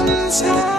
inside.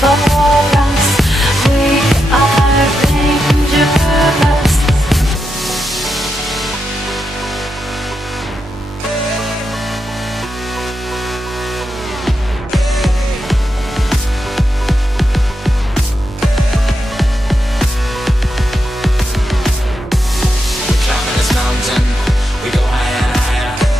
far